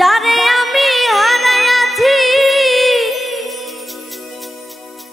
যারে আমি হারাইয়াছি,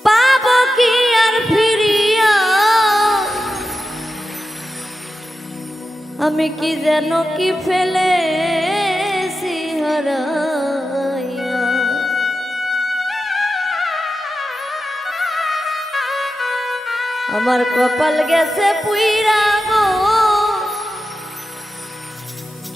পাব কি আর ফিরিয়া? আমি কি যেন কি ফেলে হারা আমার কপাল গেছে পুইরা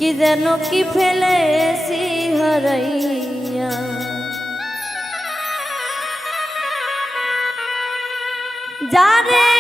কি যেন কি ফেলেছি হরাইয়া। যারে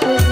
Thank you.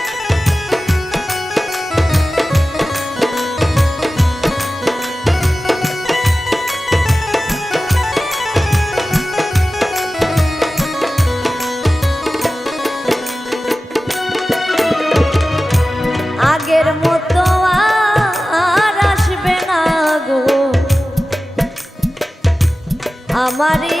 আমারে